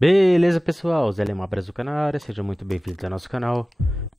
Beleza pessoal, Zé Lema Brazuca na sejam muito bem-vindos ao nosso canal.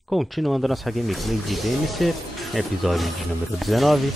Continuando nossa gameplay de DMC, episódio de número 19.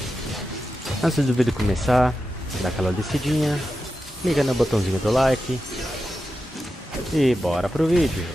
Antes do vídeo começar, dá aquela descidinha, liga no botãozinho do like e bora pro vídeo.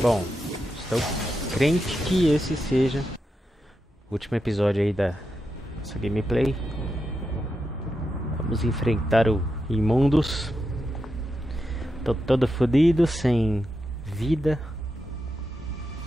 Bom, estou crente que esse seja o último episódio aí da nossa gameplay. Vamos enfrentar o Imundus. Tô todo fodido, sem vida.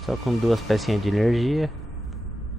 Só com duas pecinhas de energia.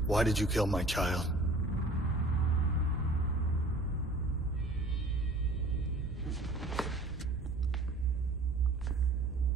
Why did you kill my child?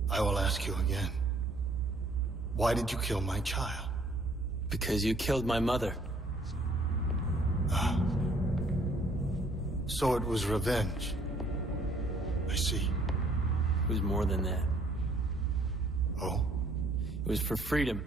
I will ask you again. Why did you kill my child? Because you killed my mother. So it was revenge. I see. It was more than that. Oh, It was for freedom.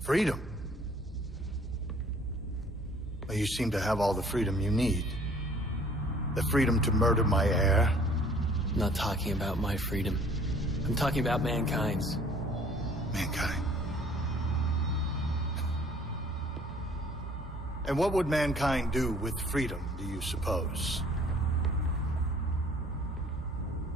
freedom. Well, you seem to have all the freedom you need. The freedom to murder my heir. I'm not talking about my freedom. I'm talking about mankind's. Mankind. And what would mankind do with freedom, do you suppose?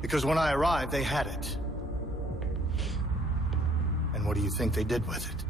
Because when I arrived, they had it. And what do you think they did with it?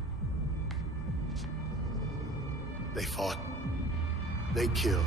They fought. They killed.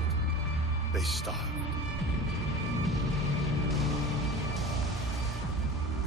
They starved.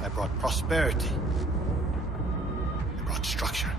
I brought prosperity. I brought structure.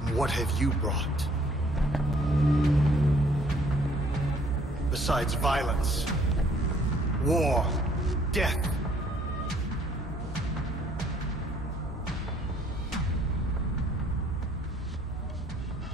And what have you brought? Besides violence, war, death.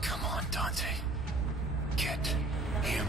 Come on, Dante. Get him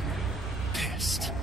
pissed.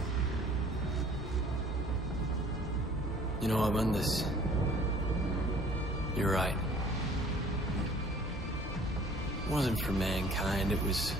You know, I'm on this. You're right. It wasn't for mankind, it was.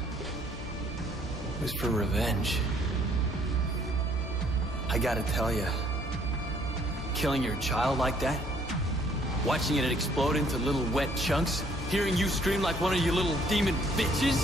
It was for revenge. I gotta tell you, killing your child like that, watching it explode into little wet chunks, hearing you scream like one of your little demon bitches.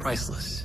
Priceless.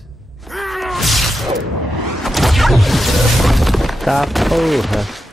Tá porra.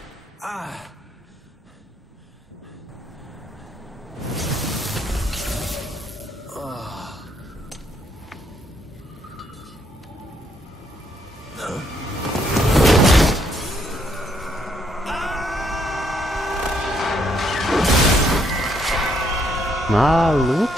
Maluco,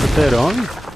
super-homem.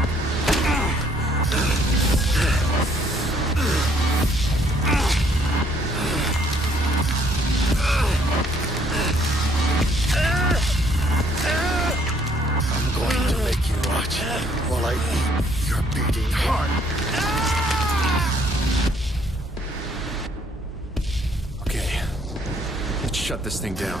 Shut this thing down.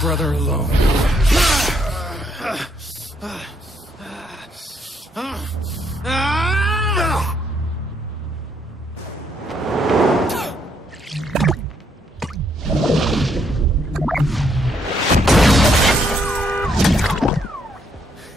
Brother alone.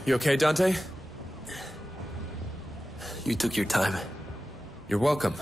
You okay, Dante? You took your time. You're welcome.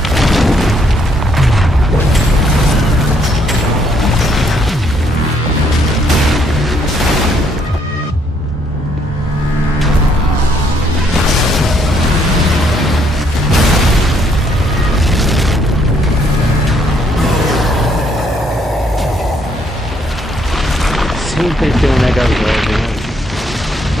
Sempre tem um Megazord, né?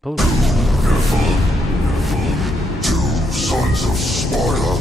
Putz, Sons of Sparda,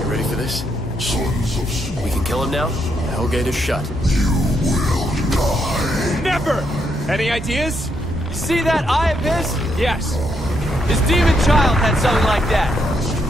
You ready for this? sons of Sparda, We can kill him now? Hellgate is shut. You will die. Never! Any ideas? You see that eye of his? Yes. His demon child had something like that.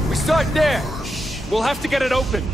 We start there. We'll have to get it open.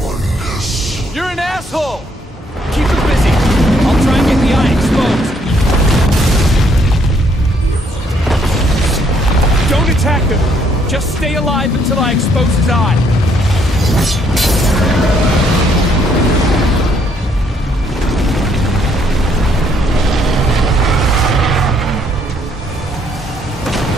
You're an asshole. Keep him busy. I'll try and get the eye exposed. Don't attack him. Just stay alive until I expose his eye.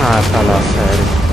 ah, fala sério.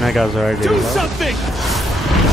Mata Dante! esse Megazord aí. Do something!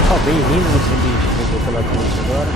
Ó, bem-vindo você bicho. Chegou pela frente agora.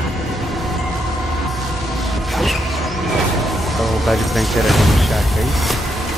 À vontade pra interagir no chat aí.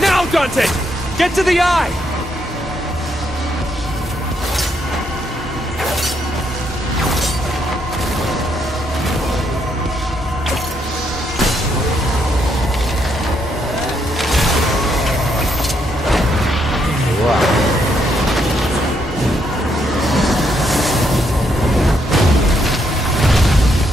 Now, Dante! Get to the eye!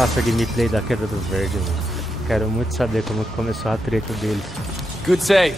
Faço a gameplay da queda do verde, mano. Quero muito saber como que começou a treta deles. Good save.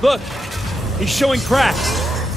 Look! He's showing cracks!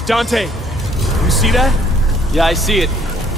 Dante! You see that? Yeah, I see it.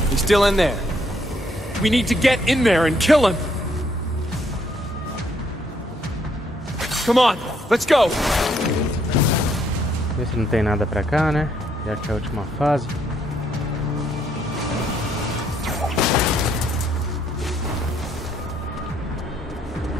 He's still in there. We need to get in there and kill him! Come on, let's go! Ver se não tem nada pra cá, né? Já que é a última fase.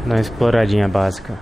Dá uma exploradinha básica.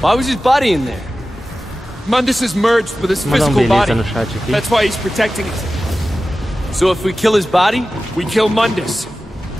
Why was his body in there? Mundus is merged with his physical body. That's why he's protecting it. So if we kill his body, We kill Mundus.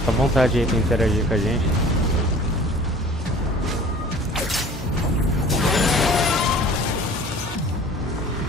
Fica à vontade aí pra interagir com a gente.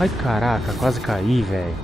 Ai caraca, quase caí, velho.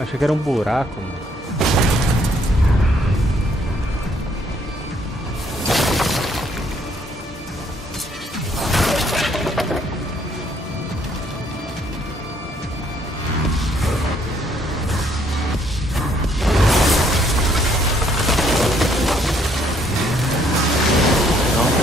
Achei que era um buraco, mano.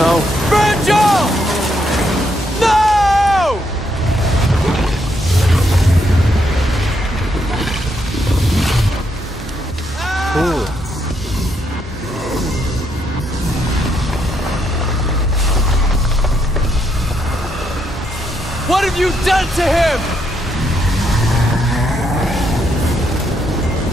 No.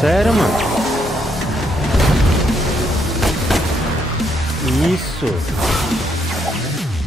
Sério, mano. Isso.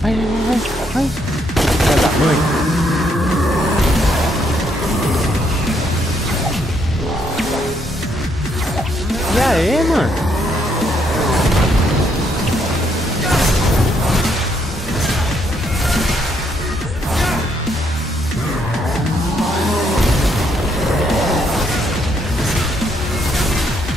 Vai, vai, vai, vai. Da mãe. E aí, mano?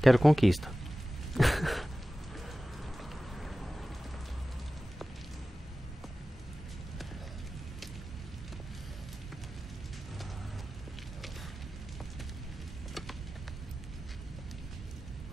Quero conquista.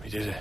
We did it.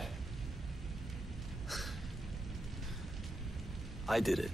I did it.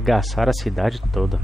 Regaçar a cidade toda.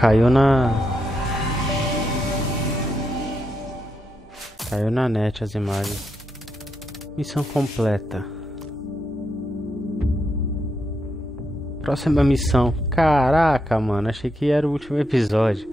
Caiu na. Caiu na net as imagens. Missão completa. Próxima missão. Caraca, mano. Achei que era o último episódio.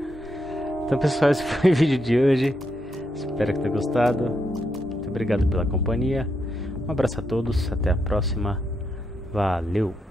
Então, pessoal, esse foi o vídeo de hoje. Espero que tenha gostado. Muito obrigado pela companhia. Um abraço a todos. Até a próxima. Valeu!